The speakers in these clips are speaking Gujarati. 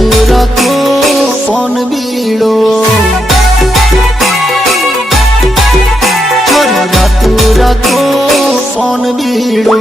રાતું રાતું ફોન બીડો. છોરી રાતું રાતું ફોન બીડો.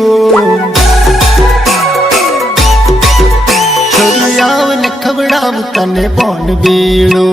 છોરી આવ ને ખવડાવ તને ફોન બીડો.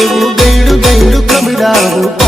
એવું બેડું બેડું ખવડાવ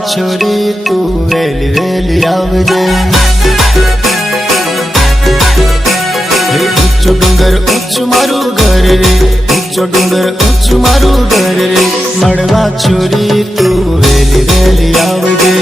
છોરી તું વેલી વેલી આવજે. ઊંચો ડુંગર ઉચ્ચ મારું ઘર રે. ઊંચો ડુંગર, ઊંચું મારું ઘર રે. મળવા છોરી તું વેલી વેલી આવજે.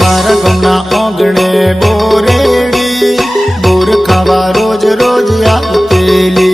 મારા ગમના ઓગણે બોરેડી, બોર ખાવા રોજ રોજ આવતેલી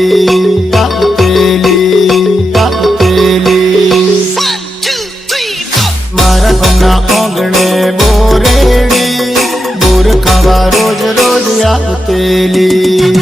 રોજ રોજ આવતેલી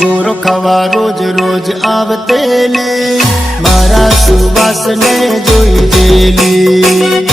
ગોરો ખાવા રોજ રોજ આવતેલી મારા સુવાસને જોઈ જેલી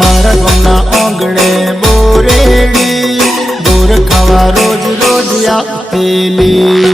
મારા ગમના આંગણે બોરેડી બોર ખાવા રોજ રોજ આવતેલી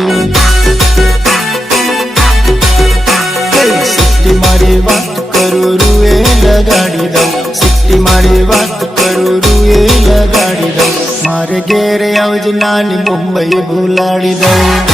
મારી વાત કરું રૂએ લગાડી દઉં સિટ્ટી મારી વાત કરું રૂએ લગાડી દઉં મારે ઘેરે આવજ નાની મુંબઈ ભૂલાડી દઉં